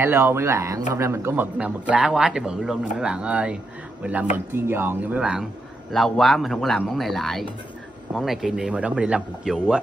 Hello mấy bạn, hôm nay mình có mực nè, mực lá quá trời bự luôn nè mấy bạn ơi. Mình làm mực chiên giòn nha mấy bạn. Lâu quá mình không có làm món này lại. Món này kỷ niệm hồi đó mình đi làm phục vụ á.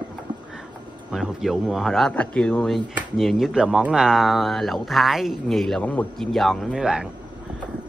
Mình phục vụ mà hồi đó ta kêu nhiều nhất là món uh, lẩu thái Nhì là món mực chiên giòn nha mấy bạn.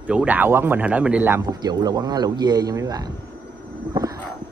Chủ đạo quán mình hồi đó mình đi làm phục vụ là quán lẩu dê nha mấy bạn.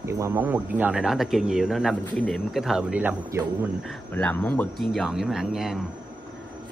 Nhưng mà món mực chiên giòn này đó ta kêu nhiều nữa nên mình kỷ niệm cái thời mình đi làm phục vụ mình mình làm món mực chiên giòn với mấy bạn nha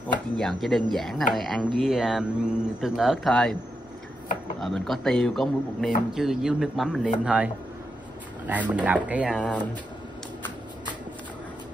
món chiên giòn chỉ đơn giản thôi ăn với um, tương ớt thôi. Rồi mình có tiêu có muối bột nêm chứ dưới nước mắm mình nêm thôi. Đây mình làm cái uh,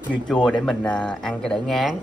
dưa chua để mình uh, ăn cho đỡ ngán.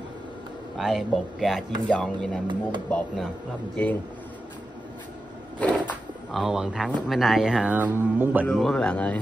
Đây bột gà chiên giòn vậy nè mình mua bột bột nè đó mình chiên. Ồ bằng thắng mấy nay uh, muốn bệnh quá mấy bạn ơi.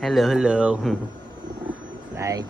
Hello hello. Đây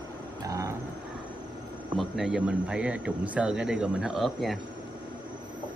đó mực này giờ mình phải ờ, trụng sơn cái đi rồi mình hấp ốp nha.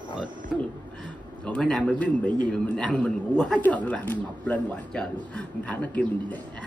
Ờ. Rồi, rồi mấy nay mới biết mình bị gì mà mình ăn mình ngủ quá trời mấy bạn mình mọc lên quá trời luôn. Thằng nó kêu mình đi đẻ.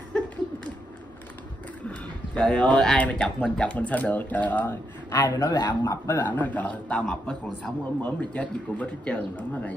Trời ơi ai mà chọc mình chọc mình sao được trời ơi. Ai mà nói bạn mập với bạn nói trời ơi, tao mập với còn sống ốm ốm thì chết gì cô hết trơn. Đó mới là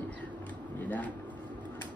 vậy đó.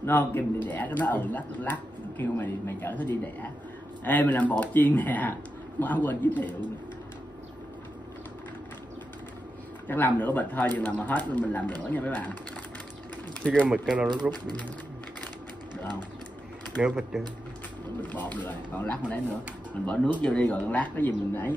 Nó kêu mình đi đẻ cái nó ừ lắc lắc kêu mày mày chở nó đi đẻ. Ê mình làm bột chiên nè. Má quên giới thiệu chắc làm nửa bịch thôi nhưng mà mà hết mình làm nửa nha mấy bạn. Chứ cái mực cái nó rút. Được không? Nếu bịch được nửa bịch bột được rồi còn lát mình lấy nữa. Mình bỏ nước vô đi rồi lát cái gì mình ấy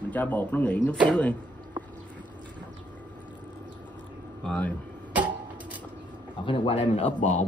mình cho bột nó nghỉ chút xíu đi. Rồi. Còn cái này qua đây mình ốp bột.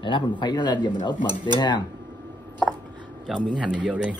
Để lát mình khuấy nó lên giờ mình ốp mực đi ha. Cho miếng hành này vô đi.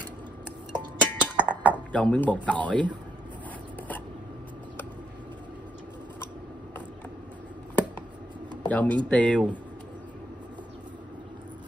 Cho miếng bột tỏi cho miếng tiêu.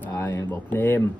Rồi bột nêm.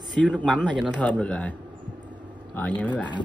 Xíu nước mắm thôi cho nó thơm được rồi. Rồi nha mấy bạn.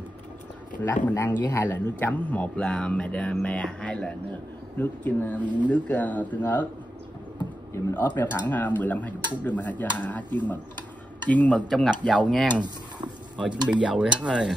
Lát mình ăn với hai loại nước chấm. Một là mè mè hai là ờ, nước ờ, nước uh, tương ớt. Thì mình ốp ra khoảng 15 20 phút để mình cho hà chiên mực. Chiên mực trong ngập dầu nha. Rồi chuẩn bị dầu đi hắn ơi.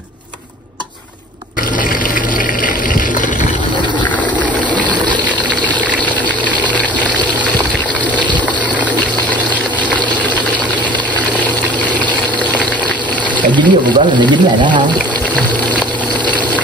Phải dính vô đó là nó dính lại đó ha?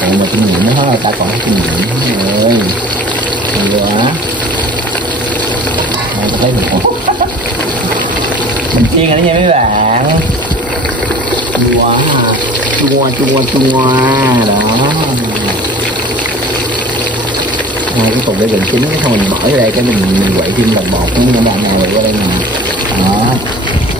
Còn mà kinh nghiệm nó thôi ta còn kinh nghiệm rồi. Hay quá. Đây, ta thấy mình mình chiên rồi đó nha mấy bạn. Chua à. chua chua chua. Đó. Hai cái cục để gần chín cái xong mình bỏ ra đây cái mình mình quậy thêm lần bột nữa các bạn nào quậy qua đây nè. Đó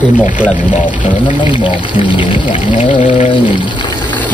thêm một lần bột nữa, nó mới bột thì dữ bạn ơi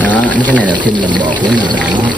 đó, cái này là thêm lần bột nữa nè đó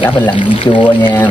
lát mình làm chua nha.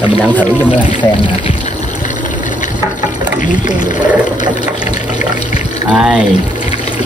Rồi mình ăn thử cho mấy bạn xem nè. Ai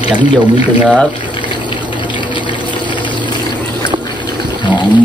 chấm vô miếng tương ớt. Ngon.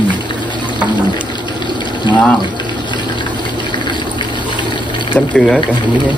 Ngon chấm tương ớt cả hình nhé.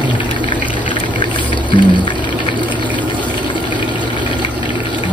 Ừ.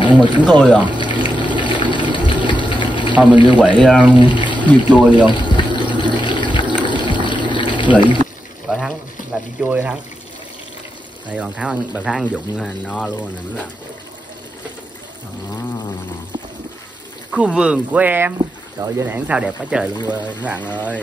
ngon mà chúng tôi à? Thôi mình như vậy um, dưa chua đi không? Lấy rồi thắng làm dưa chua đi thắng đây còn thắng ăn bà thắng ăn dụng là no luôn nè mấy bạn Đó. khu vườn của em. Trời ơi nãy sao đẹp quá trời luôn rồi các bạn ơi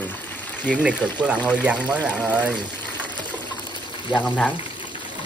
chuyến này cực các bạn ơi văn mới bạn ơi. Văn không thắng?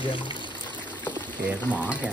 Dân. kìa có mỏ kìa.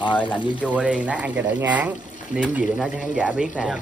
Rồi làm dưa chua đi nó ăn cho đỡ ngán. Nêm gì để nói cho khán giả biết nè.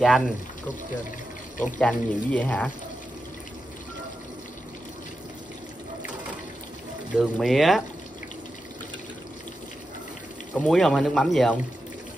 Chanh. Cốt chanh. Cốt chanh nhiều như vậy hả? Đường mía. Có muối không hay nước mắm gì không?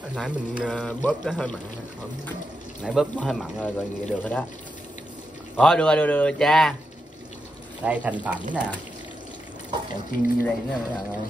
Hồi nãy mình ờ, bóp nó hơi mặn không nãy bóp hơi mặn rồi rồi vậy được rồi đó. Rồi được rồi được, rồi, cha. Đây thành phẩm nè. Còn chiên như đây nữa các bạn ơi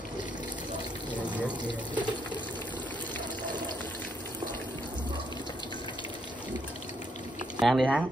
ăn đi thắng.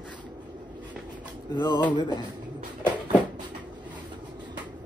Hello mấy bạn.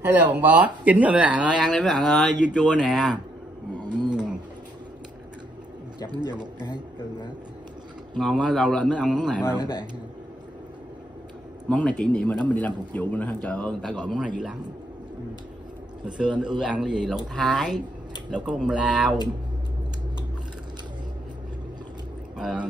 Là con bó chín rồi mấy bạn ơi ăn đi mấy bạn ơi dưa chua nè. Ừm, chấm vào một cái từ đó ngon quá lâu lên mới ăn món này mời bạn. Món này kỷ niệm mà đó mình đi làm phục vụ mà nữa trời ơi người ta gọi món này dữ lắm. Ừ. hồi xưa anh ưa ăn cái gì? Lẩu thái lẩu có bông lao à,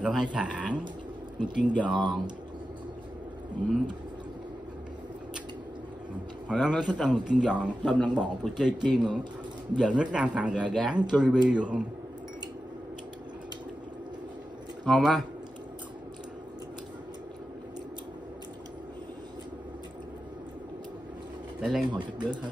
lẩu hải sản mình chiên giòn. Ừ. hồi đó nó thích ăn chiên giòn tôm lăn bột rồi chơi chiên nữa. Giờ nó ăn thằng gà gán Jollibee được không ngon quá. Để lấy hồi chút nước hết.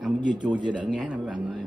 Ăn dưa chua chưa đỡ ngán nè mấy bạn ơi.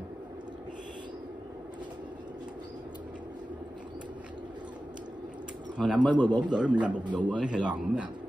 Hồi năm mới 14 tuổi mình làm một vụ ở Sài Gòn mấy bạn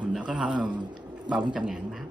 mình đã có ờ, hết ba bốn trăm ngàn bát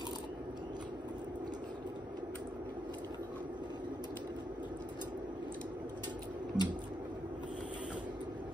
ừ.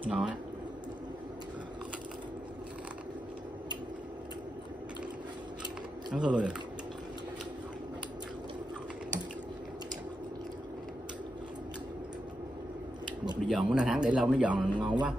ngon á nó hơi à? một đi giòn của nó thắng để lâu nó giòn là ngon quá.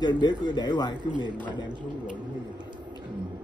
Trên bếp cứ để hoài, cứ mềm và đem xuống rồi như vậy ừ.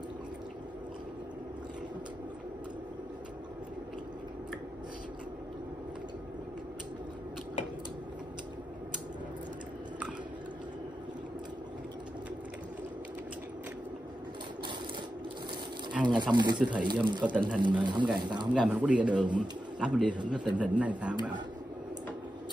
ăn xong đi siêu thị cho mình coi tình hình mà không gầy sao không gầy mình không có đi ra đường. Lát mình đi thử cái tình hình này sao mà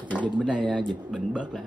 tự nhiên bữa nay dịch bệnh bớt là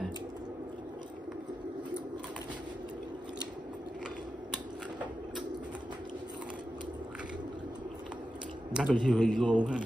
lát đi siêu thị vô ha.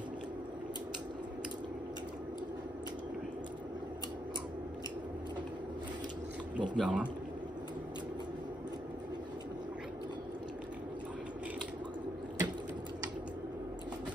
Bột giòn lắm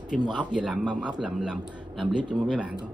cái mua ốc về làm, mâm ốc làm làm làm clip cho mấy bạn coi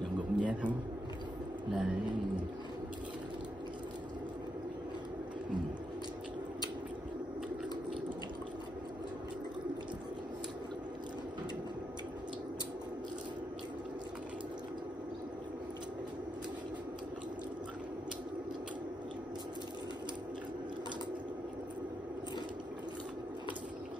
dọn gụng giá thắng đây ừ. Hồi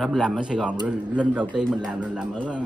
đó mình làm ở Sài Gòn lên, lên đầu tiên mình làm mình làm ở ờ,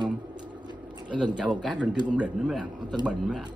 ở gần chợ Bầu Cát Đình Trương Công Định đó mấy bạn ở Tân Bình mấy bạn.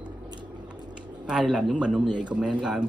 Có ai đi làm giống mình không vậy? Comment coi.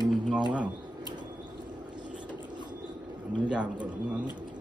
Ừ, ngon quá không? Miếng rau còn ngon lắm.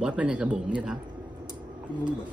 Bóp cái này sẽ buồn vậy hả? cứ muốn bệnh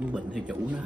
Muốn bệnh thì chủ nó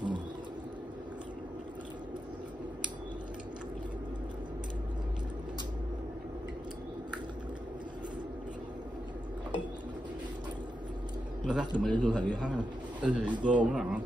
Ừ. nó rắc thì mình đi siêu thị hết siêu thị cô nó nọ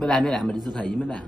bye bye mấy bạn mình đi siêu thị với mấy bạn